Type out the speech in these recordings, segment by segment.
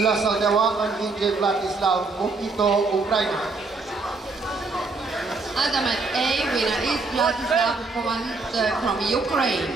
La Saldeaua de Vladislav Bukito, Ucraina. Adamant A winner is Vladislav Kovalit eh, from Ukraine.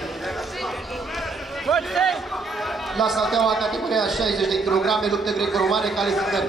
La Salteaua, categoria 60 de kilograme, luptă greco-romane, calificări.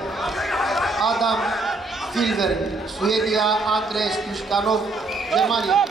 Adam Silver, Suedia, Andres Stușcanov, Germania.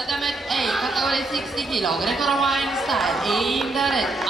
Adamant A, categorie 60 kg, greco-romane style, in the red.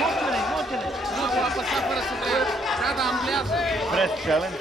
Mostră-ne, mostră-ne! Nu te apăsa fără să vrei. Cada amblează. Vreți challenge?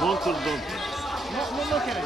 Bolcul domnul. Nu, nu, nu, chiar.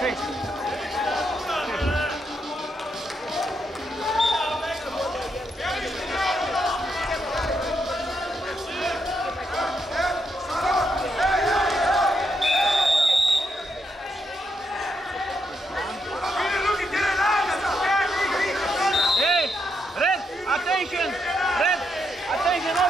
Thank you.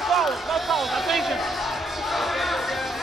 No fouls, no fouls, attention.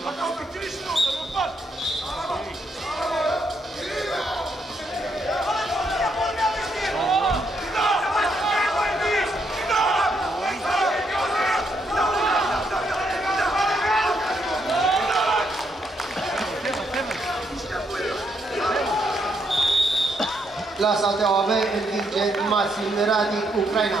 La Steaua B învinge Masim Radic, Ucraina.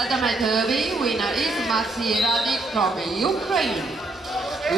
Ultimate derby winner is Masim Radic from Ukraine.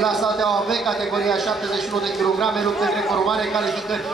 La Steaua B, categoria 71 de kg, lupte greco-romane, calificări.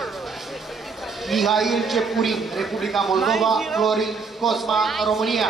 Mihail Cepurin, Republica Moldova, Florin Cosma, România.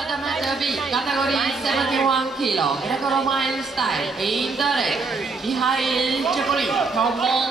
Ultimate derby, categoria 71 kg, greco-roman style, in the red, Mihail Cepurin from Moldova.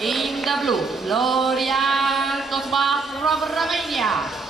in the blue, Gloria Cosma from Romania.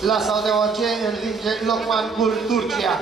La sau deoarece învinge Lokman cu Turcia.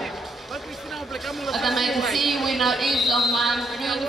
As the can see, winner is Lokman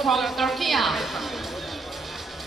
from Turkey.